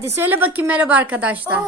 Hadi söyle bakayım merhaba arkadaşlar.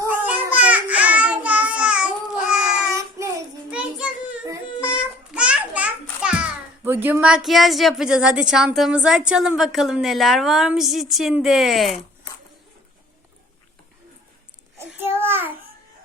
Bugün makyaj yapacağız. Hadi çantamızı açalım bakalım neler varmış içinde.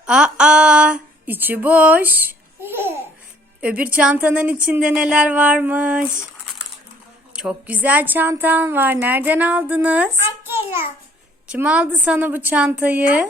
Aa, içi boş. Öbür çantanın içinde neler varmış? Çok güzel çantan var. Nereden aldınız? Kim aldı sana bu çantayı?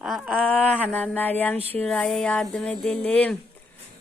Aa, hemen Meryem Şura'ya yardım edelim.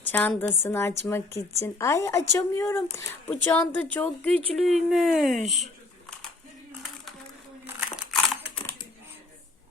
Çantasını açmak için. Ay açamıyorum. Bu çanta çok güçlüymüş.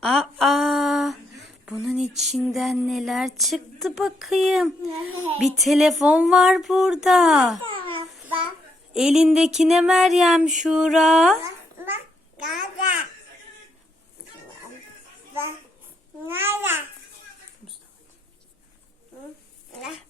Aa, bunun içinden neler çıktı bakayım. Bir telefon var burada. Elindeki ne Meryem Şura?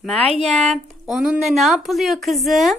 Meryem, onunla ne yapılıyor kızım?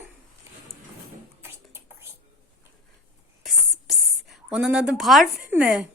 Pıs pıs. Onun adı parfüm mü?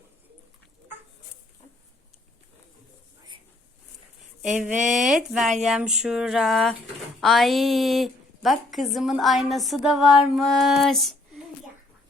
Evet, Meryem Şura. Ay, bak kızımın aynası da varmış.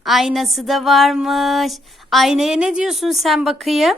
Aynası da varmış. Aynaya ne diyorsun sen bakayım?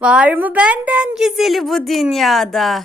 Var mı benden güzeli bu dünyada?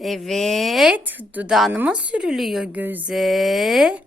Evet, dudağına mı sürülüyor göze?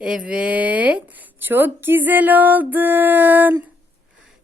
Evet, çok güzel oldun.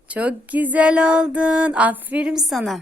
Çok güzel oldun. Aferin sana.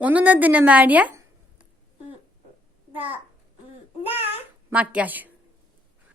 Onun adı ne Meryem? Makyaj.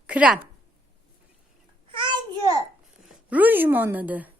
Krem. Ruj mu onun adı?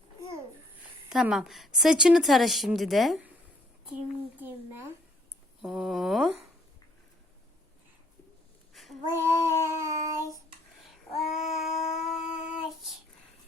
Tamam. Saçını tara şimdi de. Oo.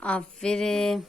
Aferin.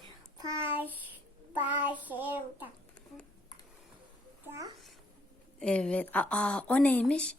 Evet. Aa, o neymiş?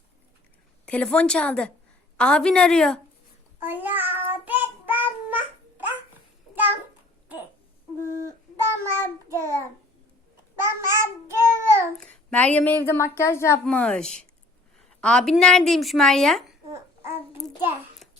Telefon çaldı. Abin arıyor. Meryem evde makyaj yapmış. Abin neredeymiş Meryem?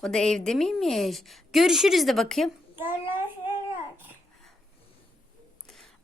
O da evde miymiş? Görüşürüz de bakayım.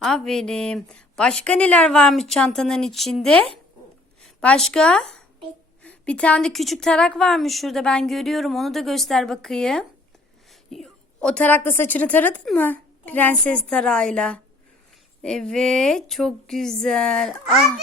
Aferin. Başka neler varmış çantanın içinde? Başka? Bir tane de küçük tarak varmış şurada ben görüyorum. Onu da göster bakayım. O tarakla saçını taradın mı? Prenses tarağıyla. Evet çok güzel. Ah,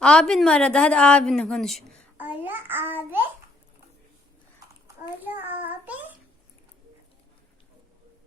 abin mi aradı? Hadi abinle konuş. Alo abi. Alo abi.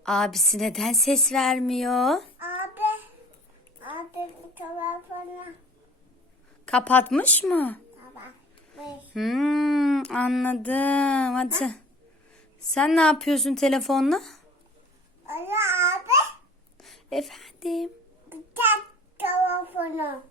Abisi neden ses vermiyor? Abi. Abi bir telefonu. Kapatmış mı? Buyur. Hmm, anladım. Hadi sen, sen ne yapıyorsun telefonla? Alo abi. Efendim. Bir tane telefonu.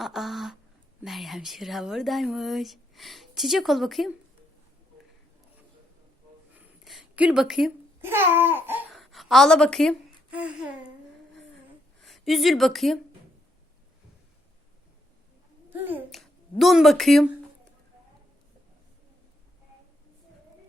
Aa, Meryem Şura buradaymış. Çiçek ol bakayım. Gül bakayım. Ağla bakayım. Üzül bakayım. Don bakayım.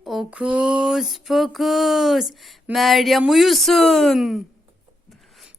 Okus pokus. Meryem uyusun.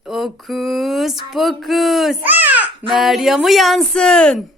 Okus pokus. Meryem uyansın.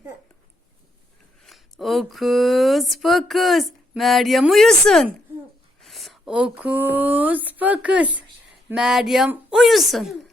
Okus pokus. Meryem uyusun. Okus pokus. Meryem uyusun.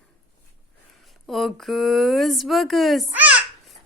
Okus pokus.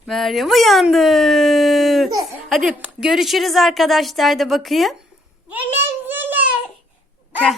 Meryem uyandı. Hadi görüşürüz arkadaşlar da bakayım. Güle güle. Gel.